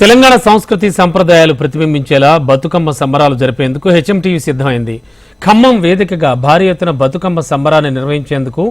తెలంగాణ సంస్కృతి సంప్రదాయాలు ప్రతిబింబించేలా బతుకమ్మ సంబరాలు జరిపేందుకు హెచ్ఎంటీవీ సిద్ధమైంది. ఖమ్మం వేదికగా భారీ ఎత్తున బతుకమ్మ సంబరాన్ని నిర్వహించేందుకు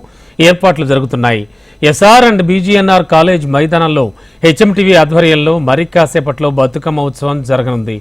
ఏర్పాట్లు జరుగుతున్నాయి. ఎస్ఆర్ అండ్ బీజీఎన్ఆర్ కాలేజ్ మైదానంలో హెచ్ఎంటీవీ ఆధ్వర్యంలో మరి కాసేపట్లో బతుకమ్మ ఉత్సవం జరగనుంది.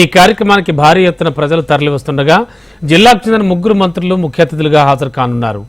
ఈ కార్యక్రమానికి భారీ ఎత్తున ప్రజలు తరలివస్తుండగా జిల్లాకు చెందిన ముగ్గురు మంత్రులు ముఖ్య అతిథులుగా హాజరు కానున్నారు.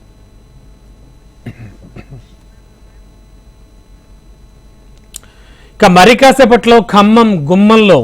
ఇక మరి కాసేపట్లో ఖమ్మం గుమ్మంలో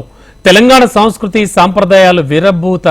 తెలంగాణ సంస్కృతి సాంప్రదాయాలు విరబూత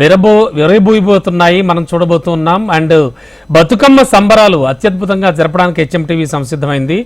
విరబో విరబూయిపోతున్నాయి మనం చూడబోతున్నాం అండ్ బతుకమ్మ సంబరాలు అత్యద్భుతంగా జరపడానికి హెచ్ఎంటీవీ సంసిద్ధమైంది.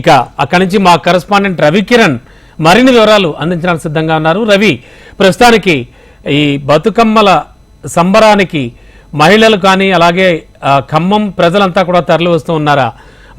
ఇక అక్కడి నుంచి మా కరెస్పాండెంట్ రవి కిరణ్ మరిన్ని వివరాలు అందించడానికి సిద్ధంగా ఉన్నారు. రవి ప్రస్తుతానికి ఈ బతుకమ్మల సంబరానికి మహిళలు కానీ అలాగే ఖమ్మం ప్రజలంతా కూడా తరలి వస్తూ ఉన్నారా?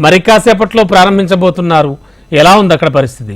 మరి కాసేపట్లో ప్రారంభించబోతున్నారు. ఎలా ఉంది అక్కడ పరిస్థితి?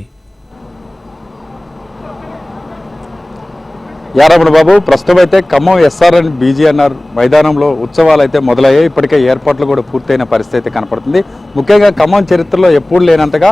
యారమణ బాబు ప్రస్తుతం అయితే ఖమ్మం ఎస్ఆర్ఎన్ బీజీఎన్ఆర్ మైదానంలో ఉత్సవాలు అయితే మొదలయ్యాయి. ఇప్పటికే ఏర్పాట్లు కూడా పూర్తయిన పరిస్థితి అయితే కనపడుతుంది. ముఖ్యంగా ఖమ్మం చరిత్రలో ఎప్పుడు లేనంతగా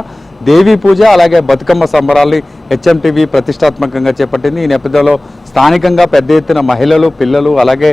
దేవీ పూజ అలాగే బతుకమ్మ సంబరాల్ని హెచ్ఎంటీవీ ప్రతిష్టాత్మకంగా చేపట్టింది. ఈ నేపథ్యంలో స్థానికంగా పెద్ద ఎత్తున మహిళలు పిల్లలు అలాగే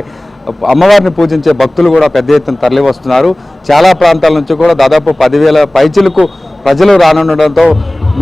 అమ్మవారిని పూజించే భక్తులు కూడా పెద్ద ఎత్తున తరలి వస్తున్నారు చాలా ప్రాంతాల నుంచి కూడా దాదాపు పదివేల పైచిలకు ప్రజలు రానుండడంతో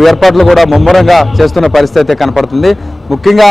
ఏర్పాట్లు కూడా ముమ్మరంగా చేస్తున్న పరిస్థితి అయితే కనపడుతుంది. ముఖ్యంగా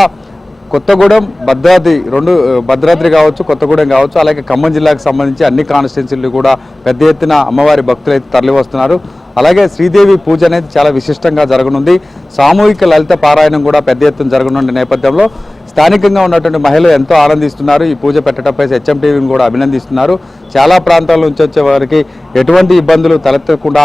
కొత్తగూడెం భద్రాద్రి రెండు భద్రాద్రి కావచ్చు కొత్తగూడెం కావచ్చు అలాగే ఖమ్మం జిల్లాకు సంబంధించి అన్ని కాన్స్టిట్యున్సీలు కూడా పెద్ద ఎత్తున అమ్మవారి భక్తులు అయితే తరలివస్తున్నారు. అలాగే శ్రీదేవి పూజ అనేది చాలా విశిష్టంగా జరగనుంది. సామూహిక లలిత పారాయణం కూడా పెద్ద ఎత్తున జరగనుండే నేపథ్యంలో స్థానికంగా ఉన్నటువంటి మహిళలు ఎంతో ఆనందిస్తున్నారు. ఈ పూజ పెట్టడంపై హెచ్ఎంటీవీని కూడా అభినందిస్తున్నారు. చాలా ప్రాంతాల నుంచి వచ్చే వారికి ఎటువంటి ఇబ్బందులు తలెత్తకుండా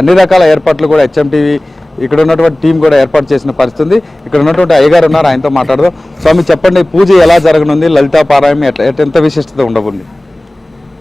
అన్ని రకాల ఏర్పాట్లు కూడా హెచ్ఎంటీవీ ఇక్కడ ఉన్నటువంటి టీం కూడా ఏర్పాటు చేసిన పరిస్థితి ఇక్కడ ఉన్నటువంటి అయ్యగారు ఉన్నారు ఆయనతో మాట్లాడదాం. స్వామి చెప్పండి పూజ ఎలా జరగనుంది? లలితా పారాయణం ఎట్లా ఎంత విశిష్టత ఉండబోంది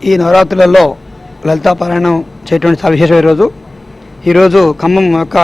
ఈ నవరాత్రులలో లలితా పారాయణం చేయటువంటి సవిశేషం ఈరోజు. ఈరోజు ఖమ్మం యొక్క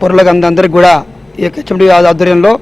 పొరలకందరికి కూడా ఈ యొక్క హెచ్ఎండి ఆధ్వర్యంలో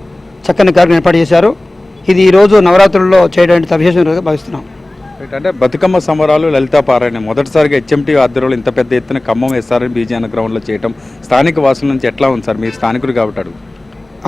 చక్కని కార్యక్రమం ఏర్పాటు చేశారు. ఇది ఈరోజు నవరాత్రులలో చేయడానికి సవిశేషం రోజుగా భావిస్తున్నాం. రైట్, అంటే బతుకమ్మ సంబరాలు లలితా పారాయణం. మొదటిసారిగా హెచ్ఎంటీ ఆధ్వర్యంలో ఇంత పెద్ద ఎత్తున ఖమ్మం ఎస్ఆర్ఎన్ బీజీఎన్ గ్రౌండ్లో చేయటం స్థానిక వాసుల నుంచి ఎట్లా ఉంది సార్? మీరు స్థానికులు కాబట్టి అడుగు.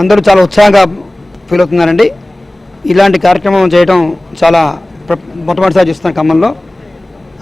అందరూ చాలా ఉత్సాహంగా ఫీల్ అవుతున్నారండి. ఇలాంటి కార్యక్రమం చేయడం చాలా మొట్టమొదటిసారి చూస్తున్నాం ఖమ్మంలో.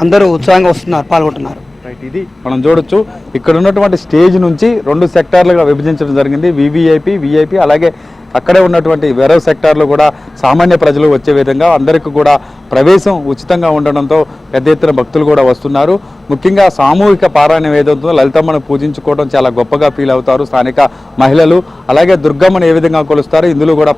అందరూ ఉత్సాహంగా వస్తున్నారు పాల్గొంటున్నారు. రైట్ ఇది మనం చూడొచ్చు. ఇక్కడ ఉన్నటువంటి స్టేజ్ నుంచి రెండు సెక్టార్లుగా విభజించడం జరిగింది. వివిఐపి విఐపి అలాగే అక్కడే ఉన్నటువంటి వేరే సెక్టార్లు కూడా సామాన్య ప్రజలు వచ్చే విధంగా అందరికీ కూడా ప్రవేశం ఉచితంగా ఉండడంతో పెద్ద ఎత్తున భక్తులు కూడా వస్తున్నారు. ముఖ్యంగా సామూహిక పారాయణం ఏదవుతుందో లలితమ్మను పూజించుకోవడం చాలా గొప్పగా ఫీల్ అవుతారు స్థానిక మహిళలు. అలాగే దుర్గమ్మను ఏ విధంగా కొలుస్తారు? ఇందులో కూడా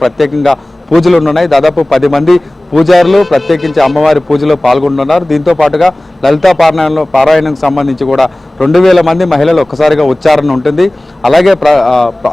ప్రత్యేకంగా పూజలు ఉన్నాయి దాదాపు పది మంది పూజారులు ప్రత్యేకించి అమ్మవారి పూజలో పాల్గొంటున్నారు. దీంతో పాటుగా లలితా పారాయణంలో పారాయణకు సంబంధించి కూడా రెండు వేల మంది మహిళలు ఒక్కసారిగా ఉచ్చారణ ఉంటుంది. అలాగే ప్ర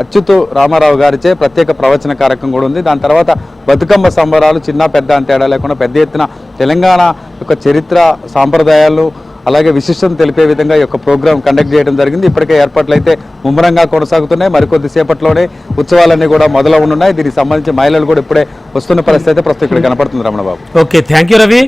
అచ్యుతు రామారావు గారిచే ప్రత్యేక ప్రవచన కార్యక్రమం కూడా ఉంది. దాని తర్వాత బతుకమ్మ సంబరాలు చిన్న పెద్ద అని తేడా లేకుండా పెద్ద ఎత్తున తెలంగాణ యొక్క చరిత్ర సాంప్రదాయాలు అలాగే విశిష్టం తెలిపే విధంగా ఈ యొక్క ప్రోగ్రాం కండక్ట్ చేయడం జరిగింది. ఇప్పటికే ఏర్పాట్లు అయితే ముమ్మరంగా కొనసాగుతున్నాయి. మరికొద్ది సేపట్లోనే ఉత్సవాలన్నీ కూడా మొదలవునున్నాయి. దీనికి సంబంధించి మహిళలు కూడా ఇప్పుడే వస్తున్న పరిస్థితి అయితే ప్రస్తుతం ఇక్కడ కనపడుతుంది Ramana Babu okay thank you Ravi.